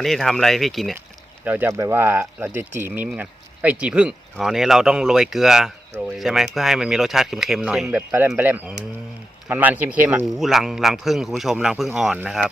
วันนี้ทำอะไรให้พี่กินเนี่ยเราจะแบบว่าเราจะจีมิมกันไอ้ยจีพึ่งอ๋อนี่เราต้องโรยเกลือโรยใช่ไหมเพื่อให้มันมีรสชาติเค็มๆหน่อยเค็มแบบปลาเล่มปลาเล่มอืมมันมันๆเค็มเค็มๆอะโอ้โหรังรังพึ่งคุณผู้ชมรังพึ่งอ่อนนะครับ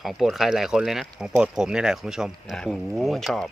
ของโปรดใครหลายคนเลยนะของโปรดผมนี่แหละคุณผู้ชมโอ้โหผมก็ชอบ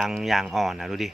รังยางอ่อนนะดูดิ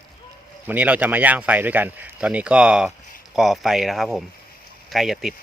วันนี้เราจะมาย่างไฟด้วยกัน ตอนนี้ก็ก่อไฟแล้วครับ ผมใกล้จะติด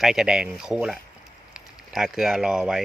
ใกล้จะแดงคู่ละทาเกลือรอไว้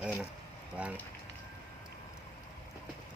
เออนะวาง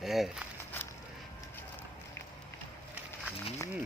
เอออืม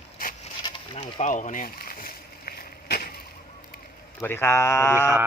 นั่งเฝ้าเขาเนี่ยสวัสดีครับ สวัสดีครับ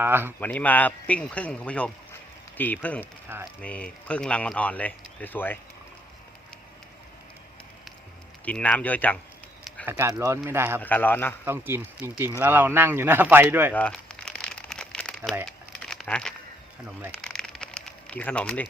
วันนี้มาปิ้งพึ่งคุณผู้ชมจีพึ่งใช่นี่พึ่งรังอ่อนๆเลย สวยๆ กินน้ำเยอะจัง อากาศร้อนไม่ได้ครับ อากาศร้อนเนาะ ต้องกินจริง ๆ แล้วเรานั่งอยู่หน้าไฟด้วยก็อะไรอะฮะ ขนมอะไร กินขนมดิ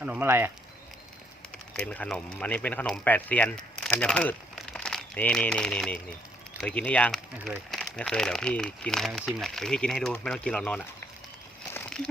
ขนมอะไรอะ เป็นขนม อันนี้เป็นขนมแปดเซียนธัญพืช นี่นี่นี่นี่นี่นี่เคยกินหรือยัง ไม่เคย ไม่เคย เดี๋ยวพี่กินลองชิมหน่อย เดี๋ยวพี่กินให้ดู ไม่ต้องกินหรอกนอนอะ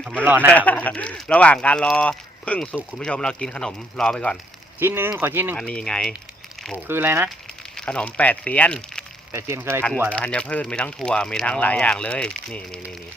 ทำมารอหน้าคุณผู้ชมดูดิระหว่างการรอพึ่งสุกคุณผู้ชมเรากินขนมรอไปก่อน ชิ้นหนึงขอชิ้นหนึงอันนี้ไงโอ้คืออะไรนะขนมแปดเซียน แต่เซียนคืออะไรธัญถั่วแล้วธัญพืชมีทั้งถั่วมีทั้งอ๋อ หลายอย่างเลย นี่นี่นี่นี่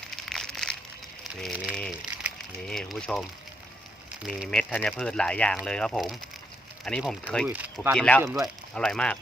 นี่นี่ นี่คุณผู้ชม มีเม็ดธัญพืชหลายอย่างเลยครับผม อันนี้ผมเคยอุ้ผมราดกินแล้วำเชื่อมด้วย อร่อยมาก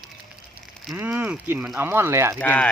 อืมกลิ่นเหมือนอัลมอนด์เลยอะพี่เกม ใช่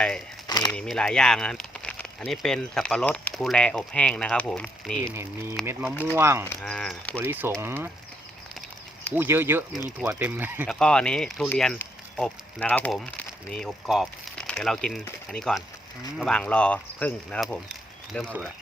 นี่นี่มีหลายอย่างนะ อันนี้เป็นสับปะรดกูแลอบแห้งนะครับผม นี่นี่เห็นมีเม็ดมะม่วงอ่า ถั่วลิสงอู้เยอะเยอะๆมีถั่วเต็มเลยแล้วก็อันนี้ทุเรียนอบนะครับผม นี่อบกรอบ เดี๋ยวเรากินอันนี้ก่อน ระหว่างรอพึ่งนะครับผม เริ่มสุกแล้ว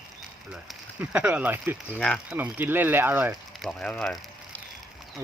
อร่อยเป็นไงขนมกินเล่นเลยอร่อยบอกแล้วอร่อย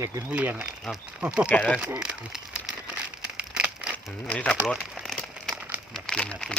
อยากกินทุเรียนอะแกะเลยอืมอันนี้สับปะรดอยากกินอยากกิน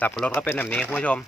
สับปะรดก็เป็นแบบนี้คุณผู้ชม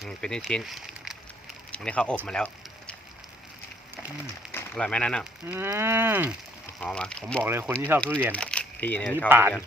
อืมเป็นชิ้นๆอันนี้เขาอบมาแล้วอืมอร่อยไหมนั่นอะอืมหอมอะผมบอกเลยคนที่ชอบทุเรียนอะ พี่อัเนี่ยนนี้ชอบป่าน ทุเรียน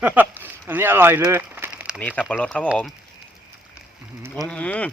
อันนี้อร่อยเลย อันนี้สับปะรดครับผมอื้อหืออืม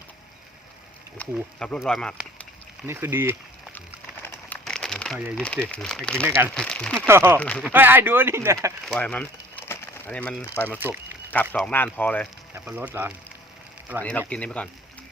โอ้โหสับปะรดอร่อยมากอันนี่คือดีเอาอย่ายึดสิไปกินด้วยกันไอ้ยไอ้ดูนี่นะปล่อยมัน อันนี้มันปล่อยมันสุกกลับสองด้านพอเลยสับปะรดเหรออร่อัอยนนี้นี่เราเรากินนี่ไปก่อน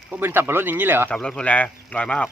ก็เป็นสับปะรดอย่างนี้เลยเหรอสับปะรดพูแลอร่อยมาก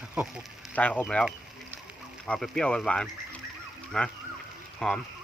ใจเขาอบมาแล้วเอาไปเปรี้ยวหวานๆนะหอมอื้อหือ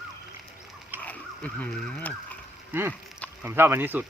ผมชอบอันนี้สุด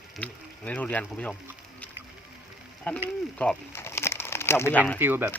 อันนี้ทุเรียนคุณผู้ชมกรอบชอบมัทุนกอเป็ย่างนเลยฟิลแบบ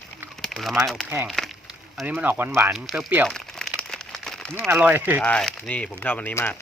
ผลไม้อบแห้ง อันนี้มันออกหวานๆเปรี้ยวๆอืมอร่อยใช่นี่ผมชอบอันนี้มาก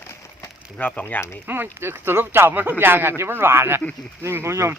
ผมชอบสองอย่างนี้ มันสรุปจอบมันทุกอย่างอะที่มันหวานอะนี่คุณผู้ชม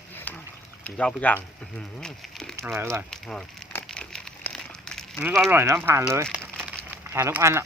ผมชอบทุกอย่างอื้อหืออร่อยอร่อยอร่อยอันนี้ก็อร่อยนะผ่านเลยผ่านทุกอันอะ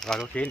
อร่อยทุกชิ้น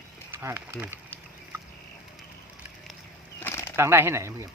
สั่งได้ที่ไหนเพื่อน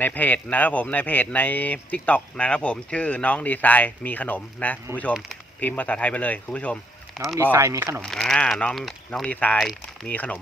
ในเพจนะครับผมในเพจใน t ิ k t o k นะครับผมชื่อน้องดีไซน์มีขนมนะคุณผู้ชม พิมพ์ภาษาไทยไปเลยคุณผู้ชม น้องดีไซน์มีขนม อ่าน้องน้องดีไซน์มีขนม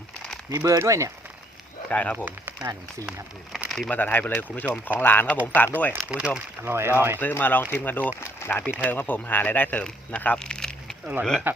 มีเบอร์ด้วยเนี่ยใช่ครับผมหน้าหนุ่มซีนครับพิมพ์ภาษาไทยไปเลยคุณผู้ชมของหลานครับผมฝากด้วยคุณผู้ชมอร่อยอลองร่อยซื้อมาลองชิมกันดูหลานปิดเทอมครับผมหารายได้เสริมนะครับอร่อยมาก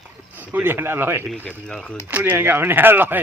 ทุเรียนอร่อยพี่เก็บไปกลางคืนทุเรียนกับอันนี้อร่อย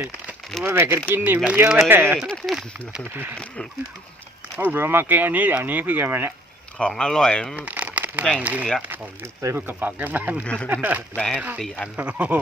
มาแบ่งกันกินนี่มีเยอะไหมากกินลโอ้เดี๋ยวเรามาเกงอันนี้เดี๋ยวอันนี้พี่แกมาเนี่ยของอร่อยแย่งจริงอีกแล้วผมจะไปกระเป๋าแก้บ้านแบ่งให้สี่อันโอ้โห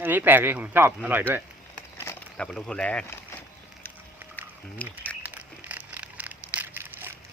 อันนี้แปลกเลยผมชอบอืมอร่อยด้วยแต่เป็นลูกโทแลอืม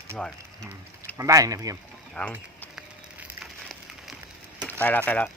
อร่อยอืมมันได้เนี่ยพี่แกมยังใกล้ละใกล้ละ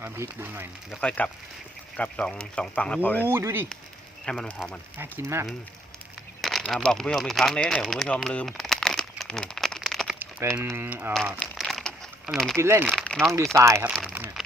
น้ำพริกดูหน่อยเดี๋ยวค่อยกลับ กลับสองสองฝั่งแล้วพอเลย โอ้ดูดิ ให้มันหอมมันน่ากินมากอืมอะบอกคุณผู้ชมอีกครั้งนี้เนี่ยคุณผู้ชมลืม เป็นเอ่อขนมกินเล่นน้องดีไซน์ครับเนี่ย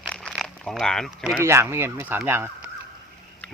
ของหลานใช่ไหมีมกี่อย่างพี่แกมมีสามอย่างนะ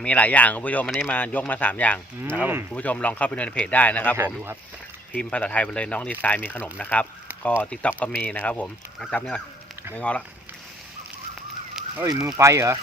มีหลายอย่างคุณผู้ชมอันนี้มายกมาสามอย่างอืมนะครับผมคุณผู้ชมลองเข้าไปดูในเพจได้นะครับผมดูครับ พิมพ์ภาษาไทยไปเลยน้องดีไซน์มีขนมนะครับ ก็ทิกตอกก็มีนะครับผมอะจับนี่ก่อนไม่งอละเฮ้ยมือไฟเหรอ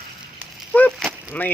นี่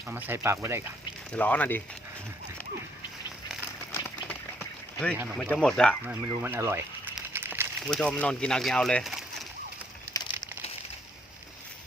เอามาใส่ปากไว้ได้กับจะร้อนอะดิ เฮ้ย มันจะหมดอะ ไม่รู้มันอร่อยผู้ชมนอนกินเอากินเอาเลย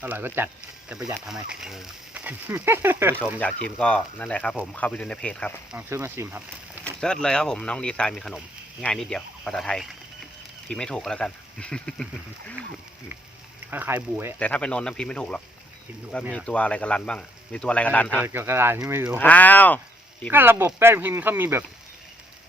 อร่อยก็จัด จะประหยัดทำไมผู้ชมอยากชิมก็นั่นแหละครับผมเข้าไปดูในเพจครับลองซื้อมาชิมครับเซิร์ชเลยครับผมน้องดีไซน์มีขนม ง่ายนิดเดียวภาษาไทย พิมพ์ไม่ถูกก็แล้วกัน คล้ายๆบุ้ยแต่ถ้าเป็นนนท์น้ำพิมพ์ไม่ถูกหรอกก็มีตัวอะไรกันรันบ้างอะมีตัวอะไรกันรันเจอะอกับกระดานที่ไม่รู้ อ้าวพิมพ์ก็ระบบแป้นพิมพ์เขามีแบบ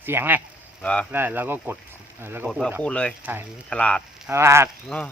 เสียงไง เหรอได้ แล้วก็กดเออแล้วกก็ดพูเพื่ดอพูดเลยใช่ ฉลาดตลาดเออ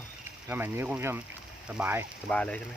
สมัยนี้คุณผู้ชมสบาย สบายเลยใช่ไหม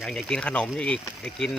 ยังอยากกินขนมอยู่อีกอยากกิน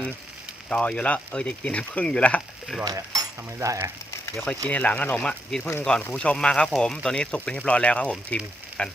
ต่ออยู่แล้ว เอออยากกินพึ่งอยู่แล้ว อร่อยอะทำไม่ได้อะเดี๋ยวค่อยกินในหลังขนมอะกินพึ่งก่อนคุณผู้ชมมาครับ ผมตอนนี้สุกเป็นที่เรียบร้อยแล้วครับ ผมชิมกัน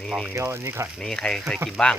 นี่ขอนี่เคี้ยวอันนี้ก่อนนี่ใครเคยกินบ้าง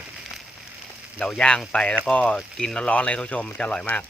เราย่างไปแล้วก็กินร้อนๆเลยคุณผู้ชมมันจะอร่อยมาก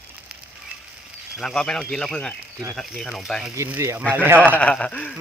แล้วก็ไม่ต้องกินแล้วพึ่งอะกินกินขนมไปเอากินสิเอามาแล้วอะ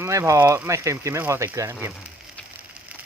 ไม่พอไม่เค็มกินไม่พอใส่เกลือนะเค็ม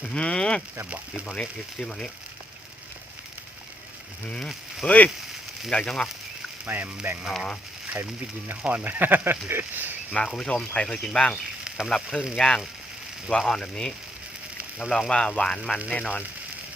อื้อหือแบบบอกชิมฝั่งนี้ชิมฝั่งนี้อื้อหือเฮ้ยใหญ่จังอะไม่แบ่งอ๋มาอใครไม่ไปกินนะฮอนนะ มาคุณผู้ชมใครเคยกินบ้างสำหรับพึ่งย่างตัวอ่อนแบบนี้รับรองว่าหวานมันแน่นอน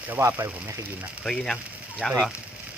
จะว่าไปผมไม่เคยกินนะเคยกินยังยังเหรอ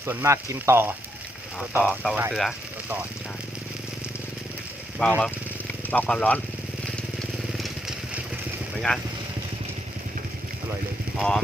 ส่วนมากกินต่ออ๋อต่อต่อกับเสือต่อต่อใช่เบาครับเบาความร้อนเป็นไงอร่อยเลยหอม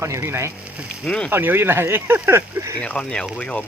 ข้าวเหนียวที่ไหนอืมข้าวเหนียวอยู่ไหน กินกับข้าวเหนียวคุณผู้ชม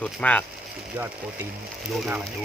สุดมาก สุดยอดโปรตีนดูเยอะดูมากเลยดู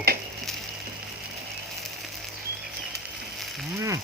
อืม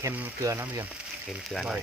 เค็มๆเกลือนะเพื่อนเค็มเกลือหอร่น่ออยย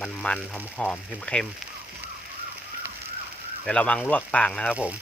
มันมันหอมหอมเค็มเค็มๆเดี๋ยวเรามังลวกปากนะครับผม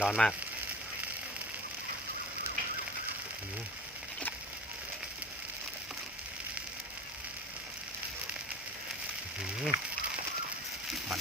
ร้อนมากอืมอืมมัน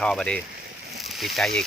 ชอบอะดิติดใจอีก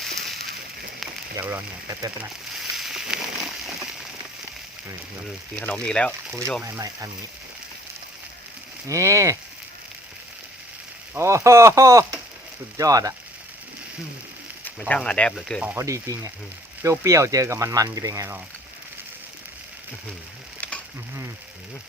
เดี๋ยวร้อนหน่อยแป๊บๆนะอืมอืมกินขนมอีกแล้ว คุณผู้ชมไม่ไม่อันนี้ นี่ โอ้โหสุดยอดอะมันช่างอะแดบเหลือเกิน ของเขาดีจริงไงอืมเปรี้ยวๆเจอกับมันๆจะเป็นไงลองอื้อหืออื้อหืออื้อ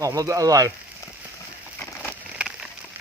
ออกมาอร่อย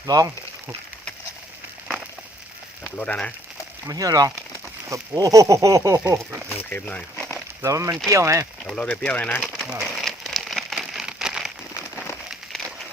ลองกับ รสอะนะไม่เชื่อลองแบบโอ้โหอืมเค็มหน่อยแล้วมันเปรี้ยวไหมกับรสเปรี้ยวๆเลยนะ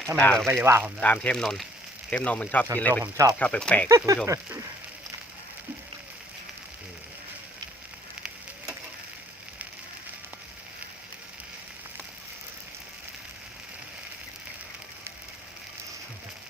ถ้าไม่อร่อยก็อย่าว่าผมนะตามเทมนนท์เทมนนท์มันชอบส่วนกินอะไรตัวผมชอบชอบแปลกๆคุณผู้ชม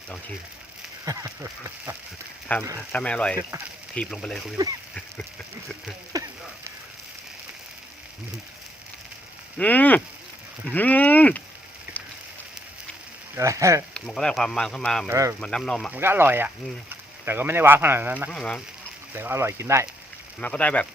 ลองชิม ถ้าถ้าไม่อร่อย ถีบลงไปเลยคุณผู้ชมอืมอืมมันก็ได้ความมันขึ้นมาเหมือนเออ เหมือนน้ำนมอะมันก็อร่อยอะ อืมแต่ก็ไม่ได้ว้าวขนาดนั้นนะอืมแต่ก็อร่อยกินได้ มันก็ได้แบบ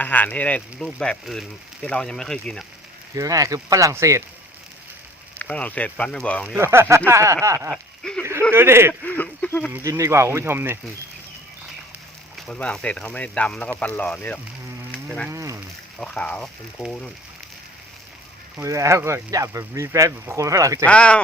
อาหารที่ได้รูปแบบอื่น ที่เรายังไม่เคยกินอะคือง่ายคือฝรั่งเศสฝรั่งเศสฟันไม่บอกตรงนี้หรอก ดูดิกินดีกว่าคุณผู้ชมนี่คนฝรั่งเศสเขาไม่ดำแล้วก็ฟันหล่อนี่หรอก ใช่ไหม อืเขาขาวชมพูนู่นคุยแล้วก็อยากแบบมีแฟนแบบคนฝรั่งเศสอ้าว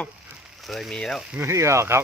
เคยมีแล้ว นี่หรอครับ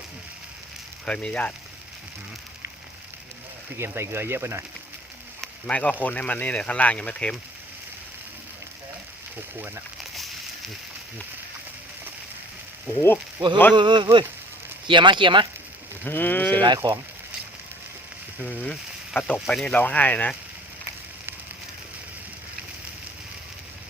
เคยมีญาติพี่เกมใส่เกลือเยอะไปหน่อย ไม่ก็คนให้มันนี่เลยข้างล่างยังไม่เค็มคู่ๆกันนะโอ้โหเฮ้ยเฮ้ยเฮ้ย เฮ้ยเคลียร์มาเคลียร์มาอืมเสียดายของอืมถ้าตกไปนี่ร้องไห้นะ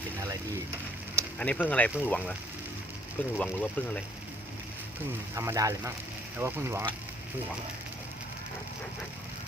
เป็นอะไรที่ อันนี้พึ่งอะไรพึ่งหลวงเหรอพึ่งหลวงหรือว่าพึ่งอะไรเพิ่งธรรมดาเลยมั้งแล้วว่าเพิ่งหวังอะพึ่งหลวง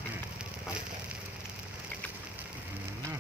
อืม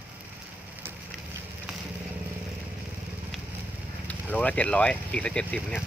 โลละเจ็ดร้อยขีดละเจ็ดสิบเนี่ย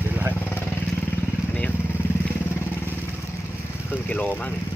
เรียบร้อย อันนี้ครึ่ งกิโลมั้งเนี่ย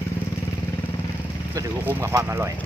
ก็ถือว่าคุ้มกับความอร่อยอ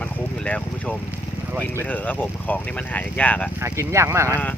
มันคุ้มอยู่แล้วคุณผู้ชมอร่อยกินไปเถอะครับผมของที่มันหายากๆอะหากินยากมากนะ อ่า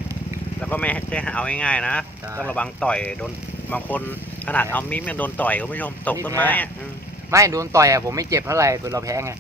แล้วก็ไม่ใช่เอาง่ายๆนะใช่ต้องระวังต่อยโดนบางคนขนาดเอามีดยังโดนต่อยคุณผู้ชมตกต้นไม้อะอืมไม่โดนต่อยอะผมไม่เจ็บเท่าไหร่ตัวเราแพ้ไง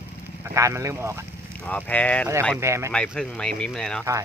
อาการมันเริ่มออกอะ อ๋อแพ้เข้าใจคนแพ้ไหม ไม่พึ่งไม่มิมเลยเนาะใช่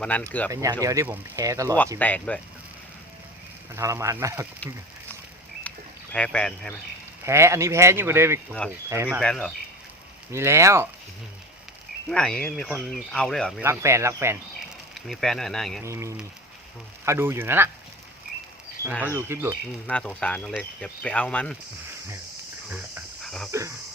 วันนั้นเกือบเป็นอย่างเดียวที่ผมแพ้ตลอลดวกชีวิแตตกด้วย มันทรมานมาก แพ้แฟนใช่ไหม แพ้อันนี้แพ้ยิ่งกว่าเดิมอีกโอ้เหรอโหแพ้มีมากแฟนเหรอมีแล้ว หน้าอย่างงี้มีคนเอาด้วยเหรอมีรักแฟนรักแฟนมีแฟนด้วยเหรอหน้าอย่างเงี้ย มีมีมีอืมเขาดูอยู่นั่นน่ะน่า เขาดูคลิปดูอืมน่าสงสารจังเลยอย่าไปเอามัน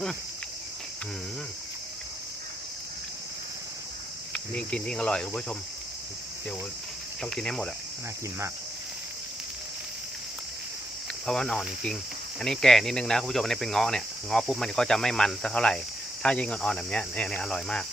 อืมอืมยิ่งกินยิ่งอร่อยคุณผู้ชม เดี๋ยวต้องกินให้หมดอะน่ากินมาก เพราะว่ามันอ่อนจริงๆอันนี้แก่นิดนึงนะคุณผู้ชมอันนี้เป็นเงาะเนี่ยเงาะปุ๊บมันก็จะไม่มันสักเท่าไหร่ ถ้ายิงอ่อนๆแบบเนี้ยเนี่ยเนี่ยอร่อยมาก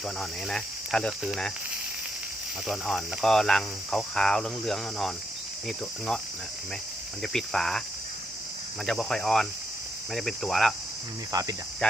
ตัวอ่อนๆอย่างนี้นะ ถ้าเลือกซื้อนะ เอาตัวอ่อนแล้วก็รังขาวๆเหลืองๆอ่อนๆนี่ตัวเงาะนะเห็นไหมมันจะปิดฝา มันจะบ่ค่อยอ่อนมันจะเป็นตัวแล้วมันมีฝาปิดอะใจ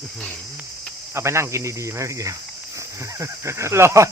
อื้อหือเอาไปนั่งกินดีๆไหมพี่เกียวร้อน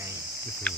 อื้อหือ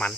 มัน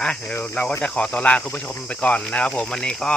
อะเดี๋ยวเราก็จะขอตัวลาคุณผู้ชมไปก่อนนะครับ ผมวันนี้ก็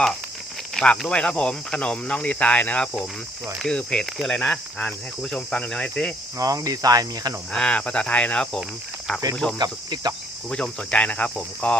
ฝากด้วยครับผมขนมน้องดีไซน์นะครับผมอร่อยชื่อเพจชื่ออะไรนะ อ่านให้คุณผู้ชมฟังหน่อยสิน้องดีไซน์มีขนมอ่าภาษาไทยนะครับผมหากเฟคุณซผู้ชบุ๊มกกับทิกตอกคุณผู้ชมสนใจนะครับ ผมก็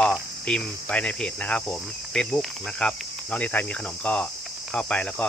พิมพ์ไปในเพจนะครับ ผม Facebook นะครับ น้องดีไซน์มีขนมก็เข้าไปแล้วก็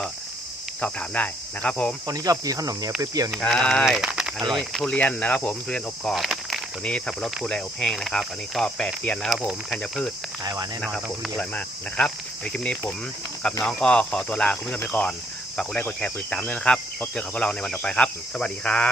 สอบถามได้นะครับผม คนนี้ชอบกินขนมเนี้ยเปรี้ยวๆนี่ใช่อันอร่อนี้ย ทุเรียนนะครับผมทุเรียนอบกรอบ ตัวนี้สับปะรดภูแลอบแห้งนะครับ อันนี้ก็แปดเตียนนะครับผมธัญพืช หายหวานแน่นนะอนครับต้องผมทุเรีอยนร่อยมากนะครับในคลิปนี้ผมกับน้องก็ขอตัวลาคุณผู้ชมไปก่อน ฝากกดไลค์กดแชร์กดติดตามด้วยนะครับ พบเจอกับพวกเราในวันต่อไปครับ สวัสดีครั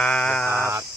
บ